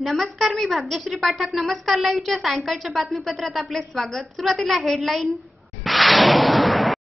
नमस्कार मी भाग्यश्री पाठक. नमस्कार लाईव्हच्या सायंकाळच्या बातमीपत्रात आपले स्वागत. सुरुवातीला हेडलाईन.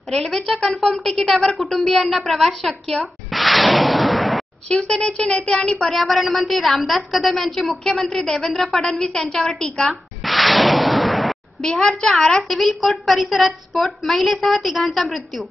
रेल्वेच्या कन्फर्म तिकिटावर कुटुंबियांना प्रवास शक्य? शिवसेनेचे नेते आणि पर्यावरण मंत्री रामदास कदम यांची मुख्यमंत्री देवेंद्र फडणवीस यांच्यावर टीका? बिहारच्या आरा सिव्हिल कोर्ट परिसरात स्फोट महिलेसह तिघांचा मृत्यू.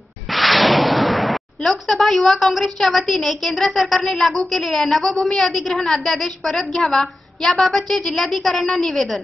लोकसभा युवा काँग्रेसच्या वतीने केंद्र सरकारने लागू केलेल्या नवभूमी अधिग्रहण अध्यादेश परत घ्यावा याबाबतचे जिल्हाधिकाऱ्यांना निवेदन.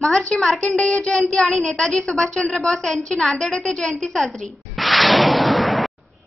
महर्षी मार्कंडेय जयंती आणि नेताजी सुभाषचंद्र बोस यांची नांदेड येथे जयंती साजरी.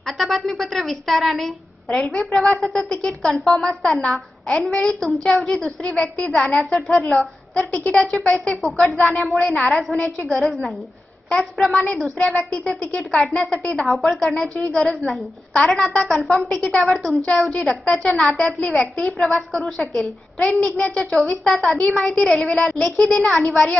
आता बातमीपत्र विस्ताराने. रेल्वे प्रवासाचं तिकीट कन्फर्म असताना ऐनवेळी तुमच्याऐवजी दुसरी व्यक्ती जाण्याचं ठरलं तर तिकिटाचे पैसे फुकट जाण्यामुळे नाराज होण्याची गरज नाही. त्याचप्रमाणे दुसऱ्या व्यक्तीचे तिकीट काढण्यासाठी धावपळ करण्याचीही गरज नाही. कारण आता कन्फर्म तिकिटावर तुमच्याऐवजी रक्ताच्या नात्यातली व्यक्तीही प्रवास करू शकेल. ट्रेन निघण्याच्या चोवीस तास आधी माहिती रेल्वेला लेखी देणं अनिवार्य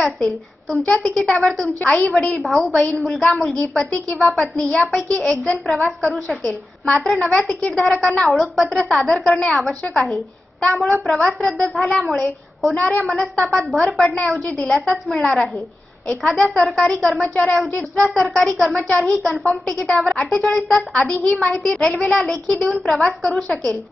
असेल. तुमच्या तिकिटावर तुमचे आई वडील भाऊ बहीण मुलगा मुलगी पती किंवा पत्नी यापैकी एक जण प्रवास करू शकेल. मात्र नव्या तिकीटधारकांना ओळखपत्र सादर करणे आवश्यक आहे. त्यामुळे प्रवास रद्द झाल्यामुळे होणाऱ्या मनस्तापात भर पडण्याऐवजी दिलासाच मिळणार आहे. एखाद्या सरकारी कर्मचाऱ्याऐवजी दुसरा सरकारी कर्मचारीही कन्फर्म तिकिटावर अठ्ठेचाळीस तास आधी ही माहिती रेल्वेला लेखी देऊन प्रवास करू शकेल.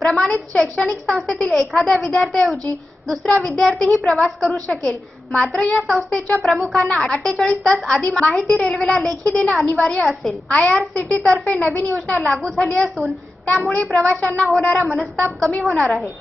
प्रमाणित शैक्षणिक संस्थेतील एखाद्या विद्यार्थ्याऐवजी दुसरा विद्यार्थीही प्रवास करू शकेल. मात्र या संस्थेच्या प्रमुखांना अठ्ठेचाळीस तास आधी माहिती रेल्वेला लेखी देणं अनिवार्य असेल. आय आर सी टी तर्फे नवीन योजना लागू झाली असून त्यामुळे प्रवाशांना होणारा मनस्ताप कमी होणार आहे.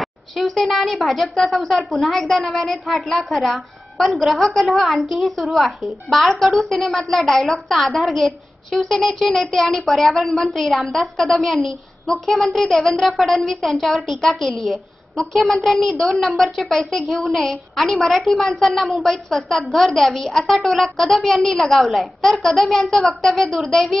शिवसेना आणि भाजपचा संसार पुन्हा एकदा नव्याने थाटला खरा. पण ग्रहकलह आणखीही सुरू आहे. बाळकडू सिनेमातल्या डायलॉगचा आधार घेत शिवसेनेचे नेते आणि पर्यावरण मंत्री रामदास कदम यांनी मुख्यमंत्री देवेंद्र फडणवीस यांच्यावर टीका केली आहे. मुख्यमंत्र्यांनी दोन नंबरचे पैसे घेऊ नये आणि मराठी माणसांना मुंबईत स्वस्तात घर द्यावी असा टोला कदम यांनी लगावलाय. तर कदम यांचं वक्तव्य दुर्दैवी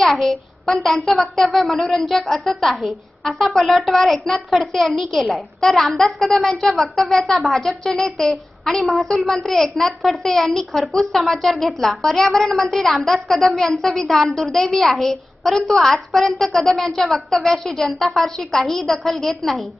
आहे पण त्यांचं वक्तव्य मनोरंजक असंच आहे असा पलटवार एकनाथ खडसे यांनी केलाय. तर रामदास कदम यांच्या वक्तव्याचा भाजपचे नेते आणि महसूल मंत्री एकनाथ खडसे यांनी खरपूस समाचार घेतला. पर्यावरण मंत्री रामदास कदम यांचं विधान दुर्दैवी आहे परंतु आजपर्यंत कदम यांच्या वक्तव्याशी जनता फारशी काहीही दखल घेत नाही.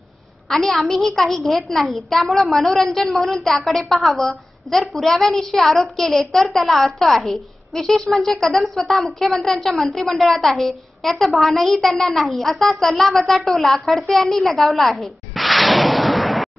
आणि आम्हीही काही घेत नाही. त्यामुळं मनोरंजन म्हणून त्याकडे पाहावं. जर पुराव्यानिशी आरोप केले तर त्याला अर्थ आहे. विशेष म्हणजे कदम स्वतः मुख्यमंत्र्यांच्या मंत्रिमंडळात आहे. याचं भानही त्यांना नाही. असा सल्ला वजा टोला खडसे यांनी लगावला आहे.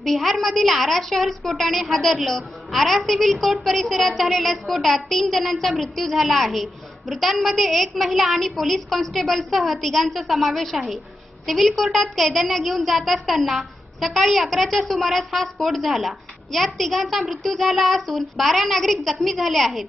बिहारमधील आरा शहर स्फोटाने हादरलं. आरा सिव्हिल कोर्ट परिसरात झालेल्या स्फोटात तीन जणांचा मृत्यू झाला आहे. मृतांमध्ये एक महिला आणि पोलीस कॉन्स्टेबलसह तिघांचा समावेश आहे. सिव्हिल कोर्टात कैद्यांना घेऊन जात असताना सकाळी अकराच्या सुमारास हा स्फोट झाला. यात तिघांचा मृत्यू झाला असून बारा नागरिक जखमी झाले आहेत.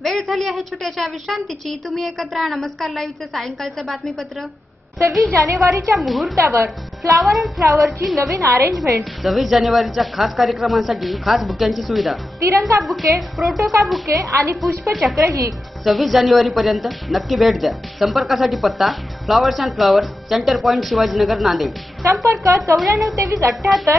वेळ झाली आहे छोट्याशा विश्रांतीची. तुम्ही एकत्र नमस्कार. लाईव्हचं सायंकाळचं बातमीपत्र. सव्वीस जानेवारीच्या मुहूर्तावर फ्लावर अँड फ्लावरची नवीन अरेंजमेंट सव्वीस जानेवारीच्या खास कार्यक्रमांसाठी खास बुक्यांची सुविधा. तिरंगा बुके प्रोटोका बुके आणि पुष्पचक्र ही सव्वीस जानेवारी पर्यंत नक्की भेट द्या. संपर्कासाठी पत्ता flowers and flower centre point Shivajinagar Nanded. संपर्क चौऱ्याण्णव तेवीस अठ्याहत्तर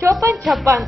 चोपन्न छप्पन.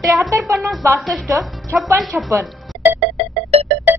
त्र्याहत्तर पन्नास बासष्ट छप्पन छप्पन.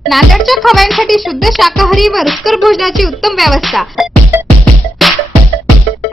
नांदेडच्या खव्यांसाठी शुद्ध शाकाहारी व रुचकर भोजनाची उत्तम व्यवस्था.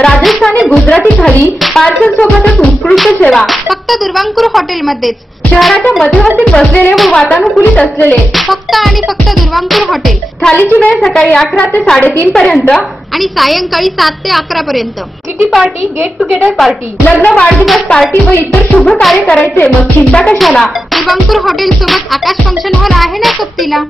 राजस्थानी गुजराती थाली पार्सल सोबतच उत्कृष्ट सेवा. फक्त दुर्वांकुर हॉटेलमध्येच. शहराच्या मध्यवर्ती बसलेले व वातानुकूलित असलेले. फक्त आणि फक्त दुर्वांकुर हॉटेल. थालीची वेळ सकाळी अकरा ते साडेतीन पर्यंत. आणि सायंकाळी सात ते अकरा पर्यंत. Kitty party get together party. लग्न वाढदिवस पार्टी व इतर शुभ कार्य करायचे. मग चिंता कशाला? दुर्वांकुर हॉटेल सोबत आकाश फंक्शन हॉल आहे ना सोबतीला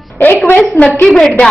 एक वेळेस नक्की भेट द्या.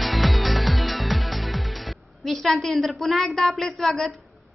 विश्रांतीनंतर पुन्हा एकदा आपले स्वागत.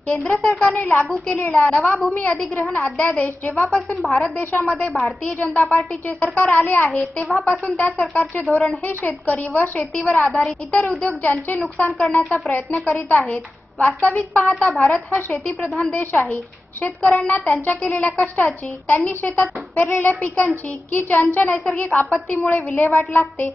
केंद्र सरकारने लागू केलेला नवा भूमी अधिग्रहण अध्यादेश जेव्हापासून भारत देशामध्ये भारतीय जनता पार्टीचे सरकार आले आहे तेव्हापासून त्या सरकारचे धोरण हे शेतकरी व शेतीवर आधारित इतर उद्योग ज्यांचे नुकसान करण्याचा प्रयत्न करीत आहेत. वास्तविक पाहता भारत हा शेतीप्रधान देश आहे. शेतकऱ्यांना त्यांच्या केलेल्या कष्टाची त्यांनी शेतात पेरलेल्या पिकांची की ज्यांच्या नैसर्गिक आपत्तीमुळे विल्हेवाट लागते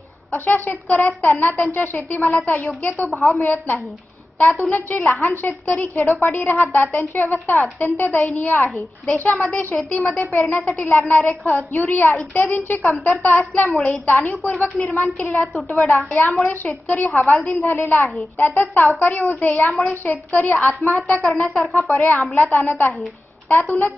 अशा शेतकऱ्यास त्यांना त्यांच्या शेतीमालाचा योग्य तो भाव मिळत नाही. त्यातूनच जे लहान शेतकरी खेडोपाडी राहतात त्यांची अवस्था अत्यंत दयनीय आहे. देशामध्ये शेतीमध्ये पेरण्यासाठी लागणारे खत युरिया इत्यादींची कमतरता असल्यामुळे जाणीवपूर्वक निर्माण केलेला तुटवडा यामुळे शेतकरी हवालदिन झालेला आहे. त्यातच सावकारी ओझे यामुळे शेतकरी आत्महत्या करण्यासारखा पर्याय अंमलात आणत आहे. त्यातूनच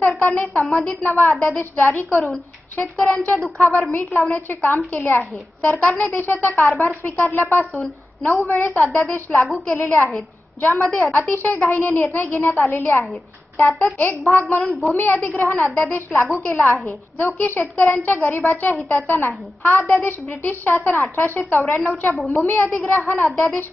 सरकारने संबंधित नवा अध्यादेश जारी करून शेतकऱ्यांच्या दुःखावर मीठ लावण्याचे काम केले आहे. सरकारने देशाचा कारभार स्वीकारल्यापासून नऊ वेळेस अध्यादेश लागू केलेले आहेत ज्यामध्ये अतिशय घाईने निर्णय घेण्यात आलेले आहेत. त्यातच एक भाग म्हणून भूमी अधिग्रहण अध्यादेश लागू केला आहे जो की शेतकऱ्यांच्या गरिबाच्या हिताचा नाही. हा अध्यादेश ब्रिटिश शासन अठराशे चौऱ्याण्णवच्या भूमी अधिग्रहण अध्यादेश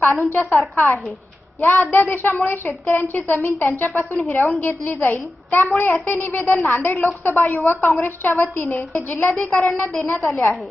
कानूनच्या सारखा आहे. या अध्यादेशामुळे शेतकऱ्यांची जमीन त्यांच्यापासून हिरावून घेतली जाईल. त्यामुळे असे निवेदन नांदेड लोकसभा युवक काँग्रेसच्या वतीने जिल्हाधिकाऱ्यांना देण्यात आले आहे.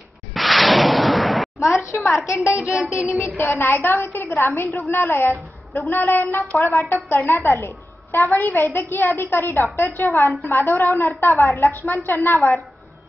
महर्षी मार्केंडाई जयंती निमित्त नायगाव येथील ग्रामीण रुग्णालयात रुग्णालयांना फळ वाटप करण्यात आले. त्यावेळी वैद्यकीय अधिकारी डॉक्टर चव्हाण माधवराव नरतावार लक्ष्मण चन्नावार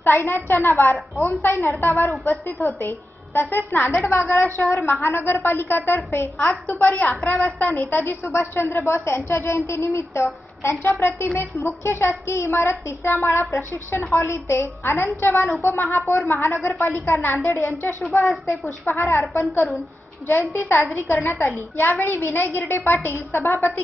साईनाथ चन्नावार ओम साई नरतावार उपस्थित होते. तसेच नांदेड वाघाळा शहर महानगरपालिकातर्फे आज दुपारी अकरा वाजता नेताजी सुभाषचंद्र बोस यांच्या जयंतीनिमित्त त्यांच्या प्रतिमेस मुख्य शासकीय इमारत तिसरा माळा प्रशिक्षण हॉल इथे आनंद चव्हाण उपमहापौर महानगरपालिका नांदेड यांच्या शुभ हस्ते पुष्पहार अर्पण करून जयंती साजरी करण्यात आली. यावेळी विनय गिरडे पाटील सभापती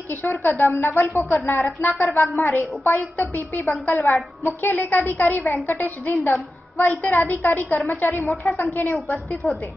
किशोर कदम नवल पोकरणा रत्नाकर वाघमारे उपायुक्त पी पी बंकलवाड मुख्य लेखाधिकारी व्यंकटेश जिंदम व इतर अधिकारी कर्मचारी मोठ्या संख्येने उपस्थित होते.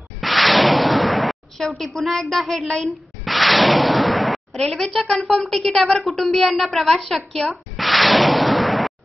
शेवटी पुन्हा एकदा हेडलाईन रेल्वेच्या कन्फर्म तिकिटावर कुटुंबियांना प्रवास शक्य?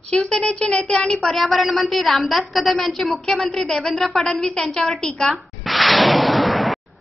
शिवसेनेचे नेते आणि पर्यावरण मंत्री रामदास कदम यांची मुख्यमंत्री देवेंद्र फडणवीस यांच्यावर टीका?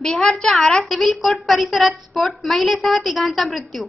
बिहारच्या आरा सिव्हिल कोर्ट परिसरात स्फोट महिलेसह तिघांचा मृत्यू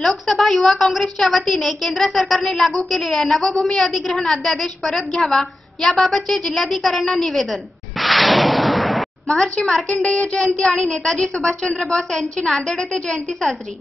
लोकसभा युवा काँग्रेसच्या वतीने केंद्र सरकारने लागू केलेल्या नवभूमी अधिग्रहण अध्यादेश परत घ्यावा याबाबतचे जिल्हाधिकाऱ्यांना निवेदन. महर्षी मार्कंडेय जयंती आणि नेताजी सुभाषचंद्र बोस यांची नांदेड येथे जयंती साजरी.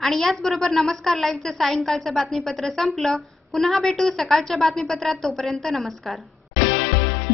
आणि याचबरोबर नमस्कार लाईव्हचं सायंकाळचं बातमीपत्र संपलं. पुन्हा भेटू सकाळच्या बातमीपत्रात. तोपर्यंत नमस्कार.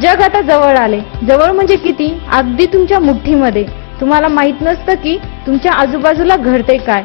जग आता जवळ आले. जवळ म्हणजे किती? अगदी तुमच्या मुठ्ठीमध्ये. तुम्हाला माहीत नसतं की तुमच्या आजूबाजूला घडते काय.